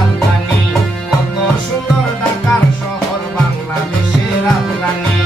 রাজধানী। কত সুন্দর ঢাকার শহর বাংলাদেশের রাজধানী।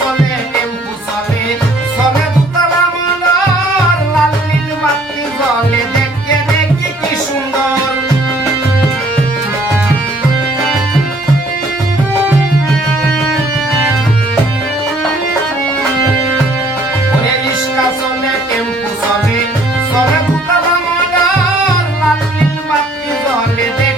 চলে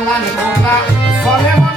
বাংলা নিপুণা সলে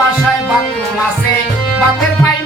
বাসায় বাথরুম আছে বাথের পাই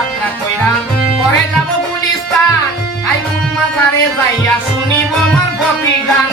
যাত্রা কইরা, পরে যাব গুলিস্তান আইবুক মাজারে যাইয়া শুনিব আমার পতি গান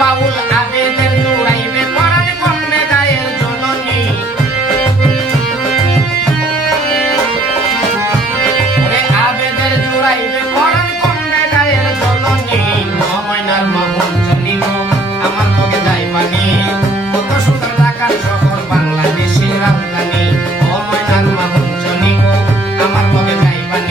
বাউল আবেদের দৌড়াইবে পরাণ কমবে গায়ের জননী। আবেদের দৌড়াইবে আমার লগে যাইবানি। কত সুন্দর ঢাকার শহর বাংলাদেশের রাজধানী।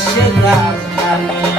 shit out of my.